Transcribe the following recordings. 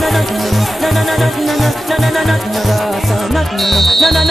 なな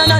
な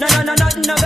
No, no, no, no, no.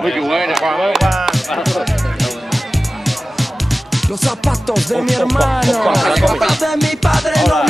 Muy buena, Juan. Los zapatos de mi hermano, los zapatos de mi padre no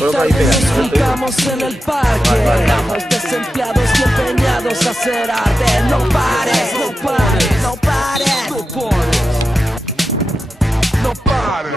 Coloca ahí Nos en el parque. Estamos desempleados y empeñados a hacer arte. No pares, no pares, no pares. No pares. No pares.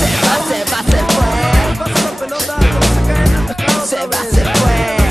Se va, se va, se fue. Se va, se fue.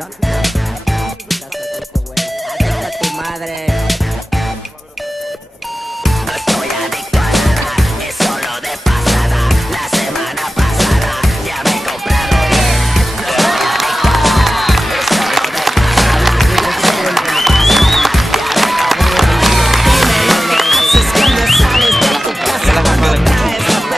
Not now.